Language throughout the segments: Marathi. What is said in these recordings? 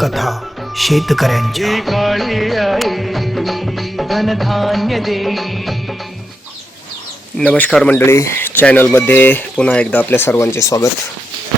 कथा शेतकऱ्यांच्या. देई नमस्कार मंडळी चॅनलमध्ये पुन्हा एकदा आपल्या सर्वांचे स्वागत.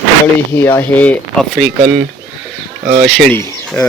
मंडळी ही आहे आफ्रिकन शेळी.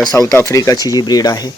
साऊथ आफ्रिकाची जी ब्रीड आहे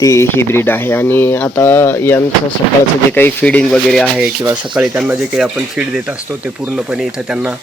ती ही ब्रीड आहे. आणि आता यांचं सकाळचं जे काही फीडिंग वगैरे आहे किंवा सकाळी त्यांना जे काही आपण फीड देत असतो ते पूर्णपणे इथं त्यांना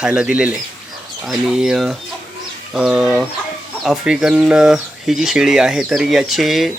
खायला दिलेलं आहे. आणि आफ्रिकन ही जी शेळी आहे तर याचे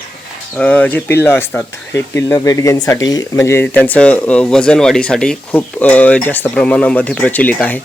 जे पिल्लं असतात हे पिल्लं वेट गेनसाठी म्हणजे त्यांचं वजन वाढीसाठी खूप जास्त प्रमाणामध्ये प्रचलित आहे.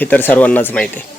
हे तर सर्वांनाच माहीत आहे.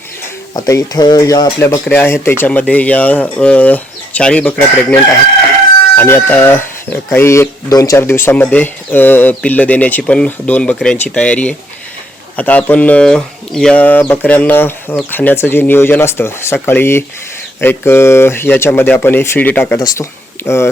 आता इथं या आपल्या बकऱ्या आहेत त्याच्यामध्ये या चारही बकऱ्या प्रेग्नेंट आहेत. आणि आता काही एक दोन चार दिवसामध्ये पिल्लं देण्याची पण दोन बकऱ्यांची तयारी आहे. आता आपण या बकऱ्यांना खाण्याचं जे नियोजन असतं सकाळी एक याच्यामध्ये आपण हे फीड टाकत असतो.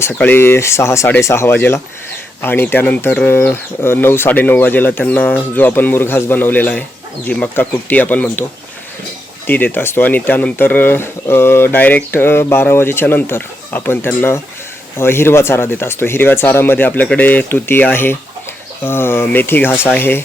सकाळी सहा साडेसहा वाजेला आणि त्यानंतर नऊ साडेनऊ वाजेला त्यांना जो आपण मुरघास बनवलेला आहे जी मक्का कुट्टी आपण म्हणतो ती देत असतो. आणि त्यानंतर डायरेक्ट बारा वाजेच्या नंतर आपण त्यांना हिरवा चारा देत असतो. हिरव्या चारामध्ये आपल्याकडे तुती आहे मेथी घास आहे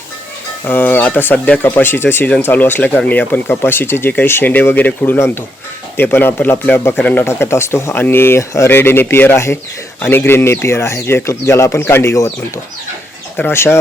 आता सध्या कपाशीचं सीझन चालू असल्याकारणी आपण कपाशीचे जे काही शेंडे वगैरे खुडून आणतो ते पण आपण आपल्या बकऱ्यांना टाकत असतो. आणि रेड नेपियर आहे आणि ग्रीन नेपियर आहे जे ज्याला आपण कांडी गवत म्हणतो. तर अशा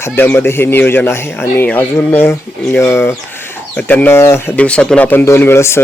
खाद्यामध्ये हे नियोजन आहे. आणि अजून त्यांना दिवसातून आपण दोन वेळेस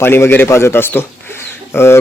पाणी वगैरे पाजत असतो.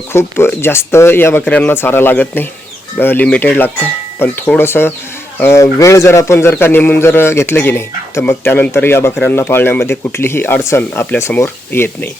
खूप जास्त या बकऱ्यांना चारा लागत नाही. लिमिटेड लागतं. पण थोडंसं वेळ जर आपण जर का नेमून जर घेतलं की नाही तर मग त्यानंतर या बकऱ्यांना पाळण्यामध्ये कुठलीही अडचण आपल्यासमोर येत नाही.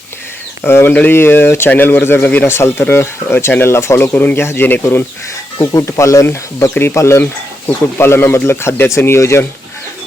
मंडळी चॅनलवर जर नवीन असाल तर चॅनलला फॉलो करून घ्या जेणेकरून कुक्कुटपालन बकरीपालन कुक्कुटपालनामधलं खाद्याचं नियोजन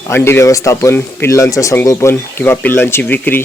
अंडी व्यवस्थापन पिल्लांचं संगोपन किंवा पिल्लांची विक्री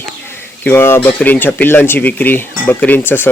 किंवा बकरींच्या पिल्लांची विक्री बकरींचं स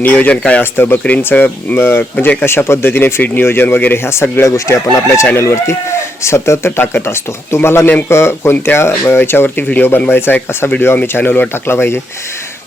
नियोजन काय असतं बकरींचं म्हणजे कशा पद्धतीने फीड नियोजन वगैरे ह्या सगळ्या गोष्टी आपण आपल्या चॅनलवरती सतत टाकत असतो. तुम्हाला नेमकं कोणत्या याच्यावरती व्हिडिओ बनवायचा आहे कसा व्हिडिओ आम्ही चॅनलवर टाकला पाहिजे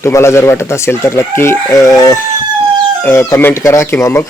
तुम्हाला जर वाटत असेल तर नक्की कमेंट करा किंवा मग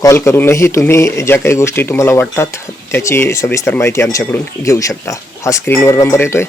कॉल करूनही तुम्ही ज्या काही गोष्टी तुम्हाला वाटतात त्याची सविस्तर माहिती आमच्याकडून घेऊ शकता. हा स्क्रीनवर नंबर येतो आहे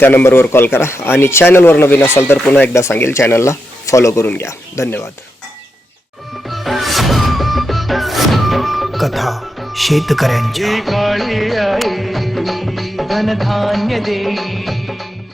त्या नंबरवर कॉल करा. आणि चॅनलवर नवीन असाल तर पुन्हा एकदा सांगेल चॅनलला फॉलो करून घ्या. धन्यवाद. कथा आई धनधान्य देई.